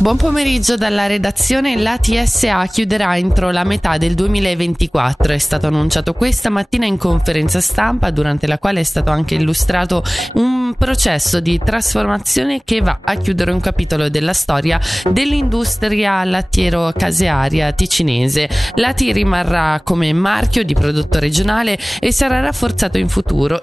Buon pomeriggio dalla redazione. La TSA chiuderà entro la metà del 2024. È stato annunciato questa mattina in conferenza stampa, durante la quale è stato anche illustrato un processo di trasformazione che va a chiudere un capitolo della storia dell'industria lattiero-casearia ticinese. La T rimarrà come marchio di prodotto regionale e sarà rafforzato in futuro.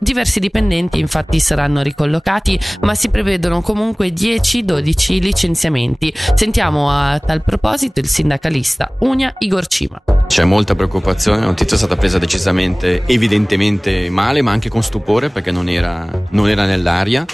Diversi dipendenti infatti saranno ricollocati, ma si prevedono comunque 10-12 licenziamenti. Sentiamo a tal proposito il sindacalista Unia Igor Cima. C'è molta preoccupazione, la notizia è stata presa decisamente, evidentemente male, ma anche con stupore perché non era, non era nell'aria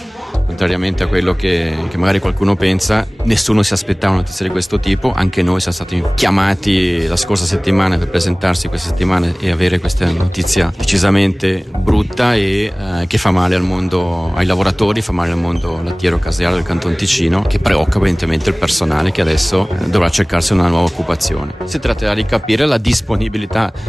contrariamente a quello che, che, magari qualcuno pensa, nessuno si aspettava una notizia di questo tipo, anche noi siamo stati chiamati la scorsa settimana per presentarsi questa settimana e avere questa notizia decisamente brutta e eh, che fa male al mondo, ai lavoratori, fa male al mondo lattiero caseale del Canton Ticino, che preoccupa evidentemente il personale che adesso eh, dovrà cercarsi una nuova occupazione. Si tratterà di capire la disponibilità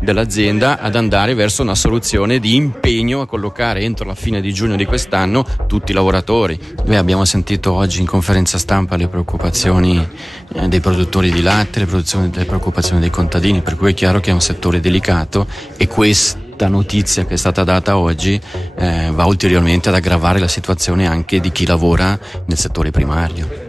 dell'azienda ad andare verso una soluzione di impegno a collocare entro la fine di giugno di quest'anno tutti i lavoratori produttori. Beh, abbiamo sentito oggi in conferenza stampa le preoccupazioni eh, dei produttori di latte, le, le preoccupazioni dei contadini, per cui è chiaro che è un settore delicato e questa notizia che è stata data oggi eh, va ulteriormente ad aggravare la situazione anche di chi lavora nel settore primario.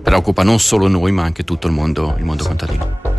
Preoccupa non solo noi ma anche tutto il mondo, il mondo contadino.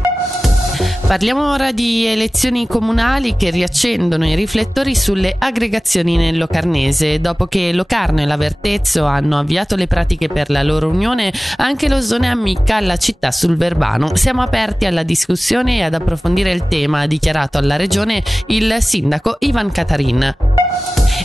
Parliamo ora di elezioni comunali che riaccendono i riflettori sulle aggregazioni nel Locarnese. Dopo che Locarno e l'Avertezzo hanno avviato le pratiche per la loro unione, anche lo Zone ammicca alla città sul Verbano. Siamo aperti alla discussione e ad approfondire il tema, ha dichiarato alla regione il sindaco Ivan Catarin.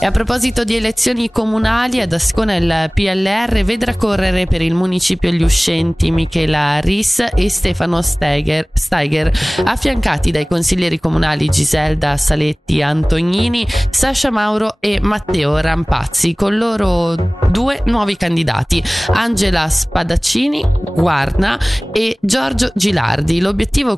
E a proposito di elezioni comunali, ad Ascona il PLR vedrà correre per il municipio gli uscenti Michela Ris e Stefano Steiger, Steiger, affiancati dai consiglieri comunali Giselda Saletti Antognini, Sasha Mauro e Matteo Rampazzi, con loro due nuovi candidati, Angela Spadaccini, Guarna e Giorgio Gilardi. L'obiettivo,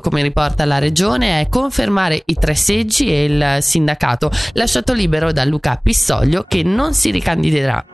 come riporta la regione, è confermare i tre seggi e il sindacato lasciato libero da Luca Pissoglio che non si ricandiderà.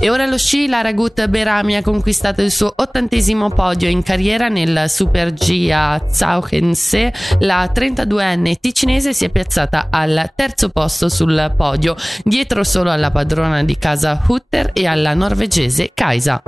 E ora lo sci, la Ragut Berami ha conquistato il suo ottantesimo podio in carriera nel Super G a Zauchense. La 32enne ticinese si è piazzata al terzo posto sul podio, dietro solo alla padrona di casa Hutter e alla norvegese Kaisa.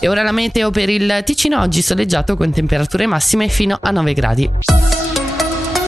E ora la meteo per il Ticino oggi soleggiato con temperature massime fino a 9 gradi.